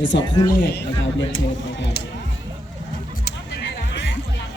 ในสอบคู่แรกนะครับเรียนเชิญนะครับ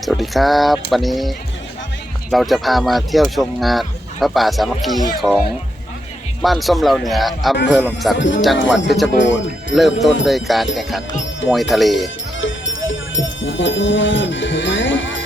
สวัสดีครับ วันนี้เราจะพามาเที่ยวชมงานพระป่าสามัคคีของบ้านส้มเราเหนืออำเภอหล่มสักจังหวัดเพชรบูรณ์เริ่มต้นด้วยการแข่งขันมวยทะเลแล้วก็ต้นถูกไหม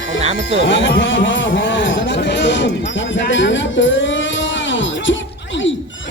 ห้องน้ำมันเกิดพ่อแล้วพ่อพ่อพ่อสนับสนุนทำแสดงครับตัวชุดไอ้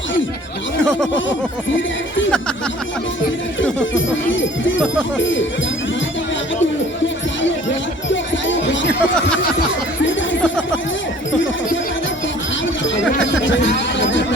ไอ้น้ำมัน สีแดงจิ้มน้ำมันสีแดงจิ้มที่ที่ที่ยังหาจังหวะกันอยู่ยกซ้ายยกขวายกซ้ายยกขวาสีแดงเสียไปแล้วสีแดงเสียไปแล้วต่อขาจิ้มไปจิ้มไป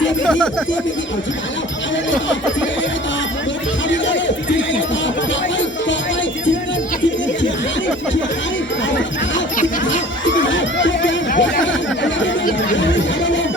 จิ้มไปจิ้มไปจิ้มเอาชิบหายแล้วเอาเลยต่อสีแดงต่อเปิดขาดีเลยจิ้มไปต่อต่อไปต่อไปจิ้มเงินจิ้มเงินเขียนหายเขียนหายเอาเอาจิ้มหายจิ้มหายจิ้มเงิน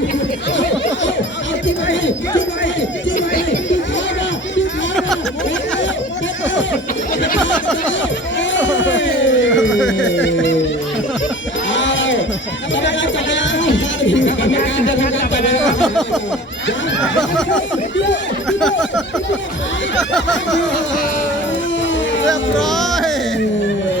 เรียบร้อยก็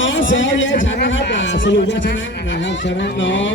น้องเสียเยฉันนะครับสรุปว่าชนะนะครับชนะน้อง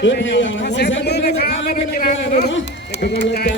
เพื่อนให้เราเสียมือนะครับไม่เป็นไรเลยเนาะเป็นกำลังใจ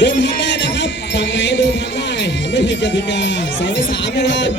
เดินทางได้นะครับฝั่งไหนเดินทางได้ไม่ผิดกติกาสองที่สามนะครับ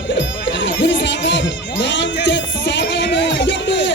อ่าคู่ที่สามครับน้องเจ็ดสองอะไรมายกมือ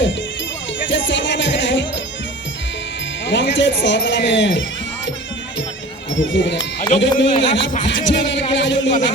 เจ็ดสองอะไรมาไปไหนน้องเจ็ดสองอะไรมา ถูกคู่ไปเลยเอายกมือนะครับขานชื่อนาฬิกายกมือนะ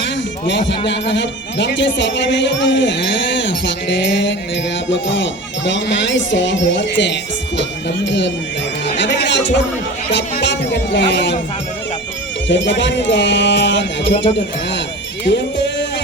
รอสัญญาณนะครับ น้องเจ็ดสองอะไรมายกมืออ่าฝั่งแดงนะครับ แล้วก็น้องไม้สอหัวแจกฝั่งน้ำเงินนะครับอันนี้เราชมกลับบ้านกันก่อนชมกระบ้านก่อนอะชมชมกันอะเตรียมตัว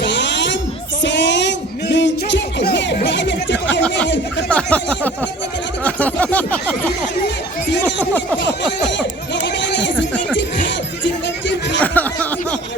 สามสองหนึ่งชกโอ้โหร้อยยังจะเอาเลยสีดำก่อนเลยแล้วก็ได้เ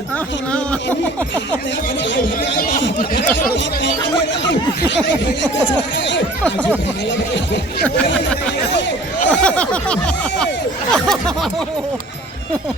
เ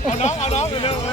อาน้องเอาน้องเร็วๆ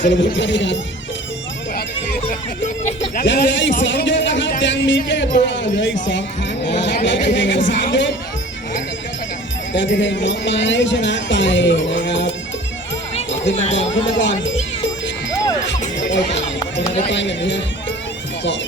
สรุปครับพี่นัทยัเหลืออีกสองยกนะครับยังมีแก้ตัวเหลืออีกสองครั้งนะครับแล้วก็แข่งกันสามยก แต่เป็นน้องไม้ชนะไปนะครับขึ้นมาก่อนขึ้นมาก่อนโอ้ยตายจะได้ไปอย่างนี้นะเกาะ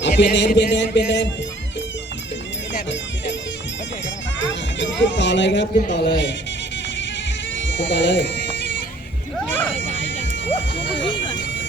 เอาเปลี่ยนแดนเปลี่ยนแดนเปลี่ยนแดนขึ้นต่อเลยครับขึ้นต่อเลยขึ้นต่อเลย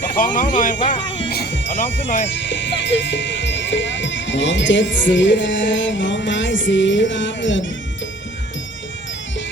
ประคองน้องหน่อยว่าเอาน้องขึ้นหน่อย น้องเจ็ดสีแดง น้องไม้สีน้ำเงิน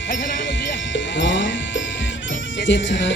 ใครชนะเมื่อกี้อะน้องเจ็ดชนะ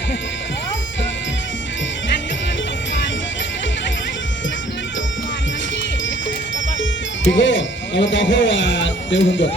พี่โก้เอาตาโก้ว่าเดี๋ยวผมจบ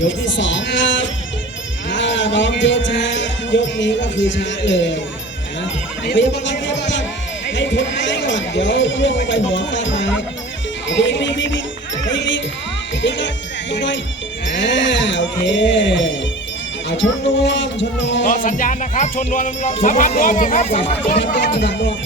ยกที่สองครับถ้าน้องเจ็ดชนะยกนี้ก็คือชนะเลยนะเรียบร้อยเรียบร้อย ให้ทุนไม้ก่อนเดี๋ยวล่วงไปหัวฟาดไม้บิ๊กบิ๊กบิ๊กบิ๊กบิ๊กบิ๊กบิ๊กบิ๊กหน่อยอ่าโอเคเอาชนนวมชนนวมรอสัญญาณนะครับ ชนนวลสัมผัสนวมก่อนครับสัมผัสนวมก่อน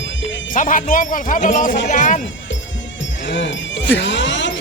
สัมผัสนวมก่อนครับเรารอสัญญาณสาม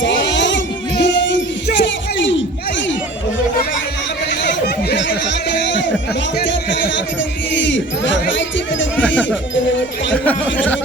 สองหนึ่งจบไป น้ำไปแล้วน้องเจ็บได้น้ำไปหนึ่งทีน้องไม้จิ้มไปหนึ่งทีโอ้โหไป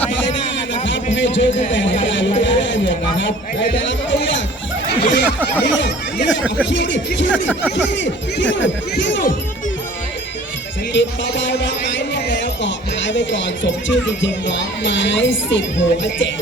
ไปหน้านะครับให้ช่วยกันแต่งให้ได้ไม่ได้หมดนะครับได้แต่ละตัวเรียกเรียเรียกเรียเอาคิวดิคิวดิคิวดิคิวคิวสกิดเบาๆน้องไม้เรียแล้วเกาะไม้ไปก่อนสมชื่อจริงๆน้องไม้สิบหัวแจก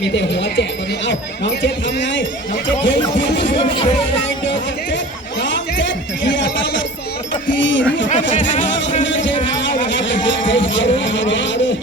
มีแต่หัวแจกตอนนี้เอ้าน้องเจ็ดทำไงน้องเจ็ดเฮ้ยทีมที่คุณเดินแรงเดินเจ็ด น้องเจ็ดเขี่ยมาแล้วทีลูกไม่ใช่เท้าไม่ใช่เท้านะครับเป็นเท้าเท้าด้วยเท้าด้วย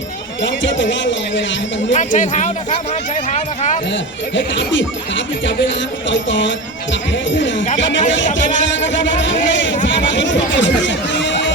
น้องเจ็ดแต่ว่ารอเวลาให้มันต้องเล่ห้ามนใช้เท้านะครับห้ามใช้เท้านะครับเออเฮ้ยตามดิตามดิจับเวลาต่อยก่อนจับแพ้คู่นะการทำงานจับเวลานะครับจับเวลาให้สามนา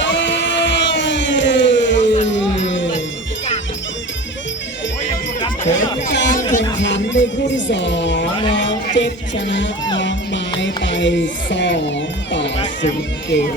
ข่งขันในคู่ที่สองน้องเจ็ดชนะน้องไม้ไปสองต่อศูนย์เกม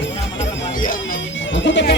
เอาคู่ต่อไป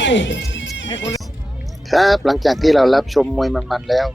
ครับหลังจากที่เรารับชมมวยมันๆแล้ว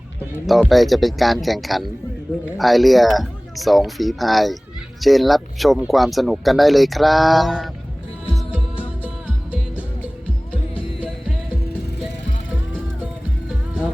ต่อไปจะเป็นการแข่งขันพายเรือสองฝีพาย เชิญรับชมความสนุกกันได้เลยครับ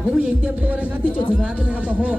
ผู้หญิงเตรียมตัวนะครับที่จุดสตาร์ทใช่ไหมครับต่อโพก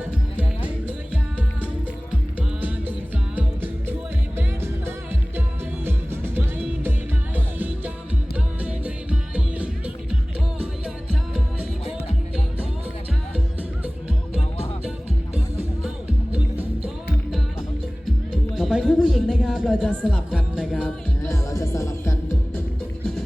ต่อไปคู่ผู้หญิงนะครับ เราจะสลับกันนะครับอ่าเราจะสลับกัน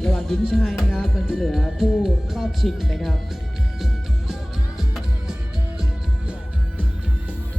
ระหว่างหญิงชายนะครับ มันจะเหลือผู้รอบชิงนะครับ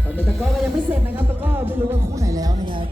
ตอนนี้ตะกร้อก็ยังไม่เสร็จนะครับตะกร้อไม่รู้ว่าคู่ไหนแล้วนะครับ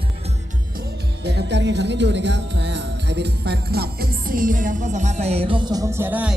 ยังทำการแข่งขันกันอยู่นะครับอ่าใครเป็นแฟนคลับ MC นะครับก็สามารถไปร่วมชมร่วมเชียร์ได้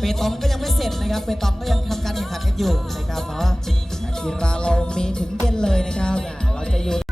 เปตองก็ยังไม่เสร็จนะครับ เปตองก็ยังทำการแข่งขันกันอยู่นะครับเนาะอ่ากีฬาเรามีถึงเย็นเลยนะครับอ่าเราจะอยู่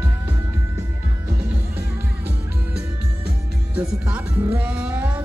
จะสตาร์ทพร้อม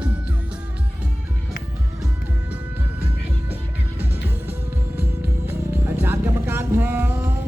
อาจารย์กรรมการพร้อม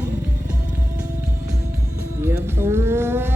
เตรียมตั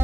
ว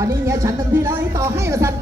ตอนนี้เฮียฉันเต็มที่แล้วให้ต่อให้มาสัน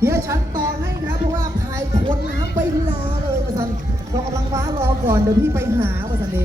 เฮียฉันต่อให้ครับเพราะว่าพายทวนน้ำไปรอเลยมาสันรากำลังว้ารอก่อนเดี๋ยวพี่ไปหามาสันเด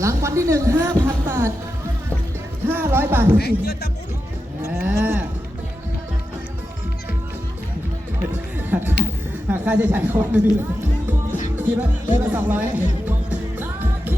หลังวันที่หนึ่งห้าพันบาทห้าร้อยบาทถึงอ่าหากค่าใช้จ่ายเขาไม่มีเลยคิดว่าเอ้ยมาสองร้อย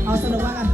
เอาสนุกมากัน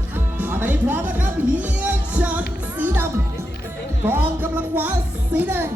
เอาตอนนี้พร้อมนะครับเฮียชันสีดำกองกำลังว้าสีแดง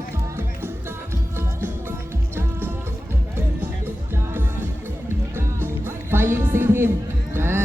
ฝ่ายหญิงสีทีมอ่า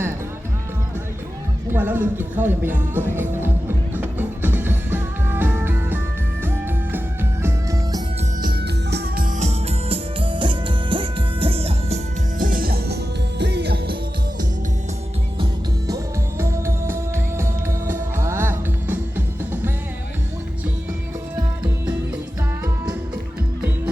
เมื่อวานแล้วลืมกินข้าวยังไปยังกดเองเลยคู่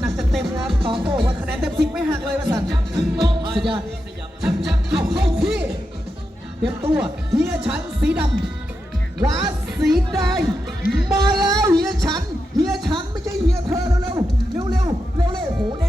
หนักจะเต็มครับต่อโต้ว่าคะแนนเต็มสิบไม่หักเลยประสันสุดยอดเอาเข้าที่ เตรียมตัวเฮียฉันสีดำว้าสีแดงมาแล้วเฮียฉัน เฮียฉันไม่ใช่เฮียเธอเร็วเร็วเร็วเร็วเร็วเร็วโอ้โหแน่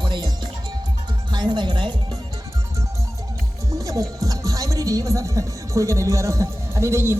กอะไรอย่างพายเท่าไหร่กันได้ มึงจะบอกผัดพายไม่ได้ดีมาซะคุยกันในเรือแล้ว อันนี้ได้ยิน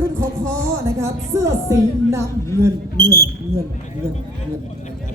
รุ่นของพ่อนะครับ เสื้อสีน้ำเงินเงินเงินเงินเงินนะครับ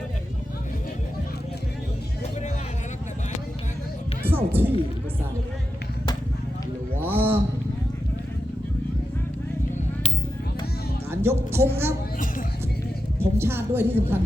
เข้าที่ประสานระวังการยกธงครับ ด้วยที่สำคัญ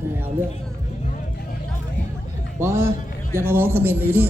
ไม่เอาเรื่องบออย่ามาบอกคอมเมนต์อยู่นี่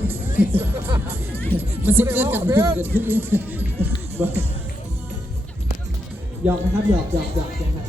มันสิเกิดกันเกิดขึ้นบ่หยอกนะครับหยอกหยอกหยอกนะครับ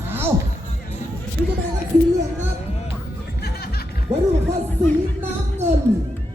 เอานี่จะเป็นอะไรสีเหลืองครับไว้ดูว่าสีน้ำเงิน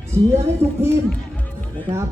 เชียร์ให้ทุกทีมนะครับ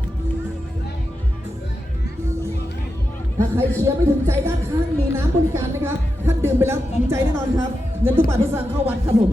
ถ้าใครเชียร์ไม่ถึงใจด้านข้างมีน้ำบริการนะครับ ท่านดื่มไปแล้วถึงใจแน่นอนครับ เงินทุกบาททุกสตางค์เข้าวัดครับผม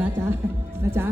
นะจ๊ะนะจ๊ะ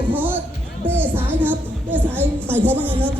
กับพอสเบ้ซ้ายครับเบ้ซ้ายหมายความว่าไงครับ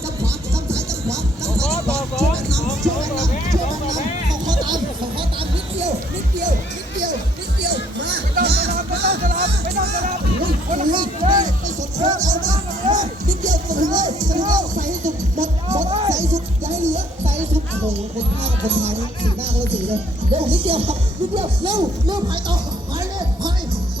เดี๋ยวนิดเดียวครับนิดเดียวเร็วเร็วพายต่อพายเลยพายไป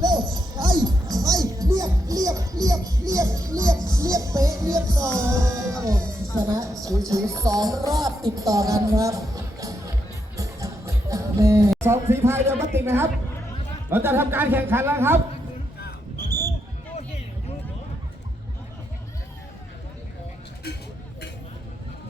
เร็วไปไปเรียบเรียบเรียบเรียบเรียบเรียบเป๊ะเรียบร้อครับผมชนะชิวชิวสองรอบติดต่อกันครับแม่สองฝีพายเรือพลาติกนะครับ เราจะทำการแข่งขันแล้วครับ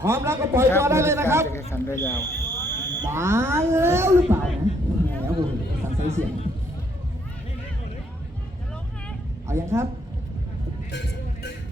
พร้อมแล้วก็ปล่อยตัวได้เลยนะครับแข่งขันเรือยาว มาแล้วหรือเปล่านะแล้วโอ้โหสั่นใส่เสียงเอายังครับ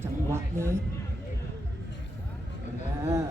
จังหวะนี้เออ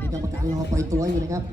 มีกรรมการรอปล่อยตัวอยู่นะครับ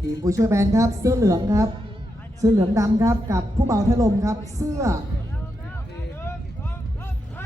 ทีมผู้ช่วยแบนครับ เสื้อเหลืองครับ เสื้อเหลืองดำครับ กับผู้เบาเทลมครับ เสื้อ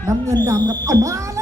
น้ำเงินดำครับเอามาแล้ว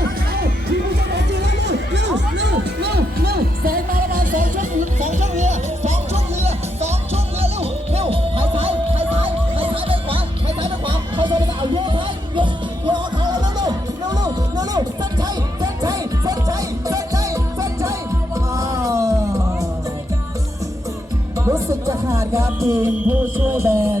าดครับทีมผู้ช่วยแบน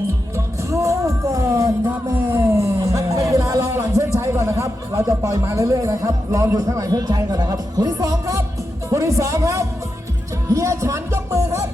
เข้าก่อนครับแม่เป็นเวลารอหลังเส้นชัยก่อนนะครับ เราจะปล่อยมาเรื่อยๆนะครับรออยู่ข้างหลังเพื่อนชัยก่อนนะครับคนที่สองครับคนที่สองครับเฮียฉันยกมือครับ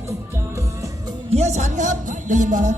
เฮียฉันครับได้ยินบ่าแล้ว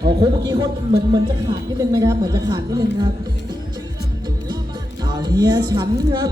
โอ้โหเมื่อกี้เขาเหมือนเหมือนจะขาดนิดนึงนะครับ เหมือนจะขาดนิดนึงครับ ฮียฉันครับ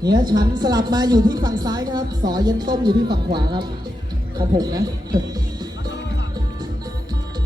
เฮียฉันสลับมาอยู่ที่ฝั่งซ้ายครับ สอเย็นต้มอยู่ที่ฝั่งขวาครับของผมนะ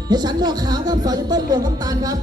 เฮียฉันหมวกขาวครับ สอเย็นต้มหมวกน้ำตาลครับ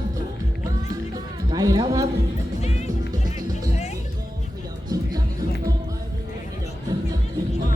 ไปแล้วครับ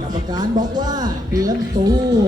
กรรมการบอกว่าเตรียมตัว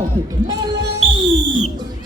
าถึงมาเลย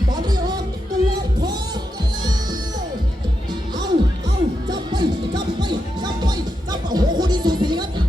ตอนนี้ออกตัวพร้อมกันแล้วเอาเอาจับไปจับไปจับไปจับโอ้โหคนนี้สูสีครับ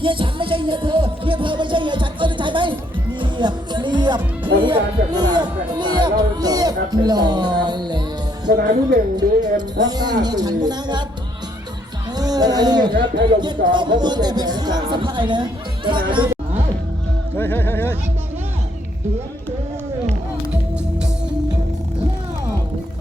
เฮียชันไม่ใช่เฮียเธอเฮียเธอไม่ใช่เฮียชันเออจะใช่ไหมเรียบเรียบเรียบเรียบเรียบเรียบลอยเลยสนามที่หนึ่งดีเอ็มพักห้าเฮียสี่ชันนะครับเออสนามที่หนึ่งครับไทยลมเย็นสอต้งพบเอกับอเศแต่เป็นข้างสะพายนะข้างน้ำเฮ้ยเฮ้ยเฮ้ยเฮ้ยเตรียมตัวเข้า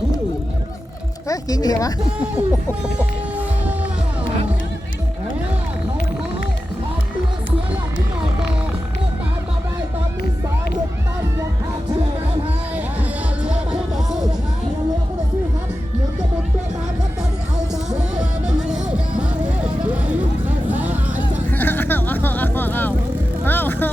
ที่เฮ้ยจริงเหรอวะ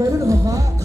ปล่าเนี่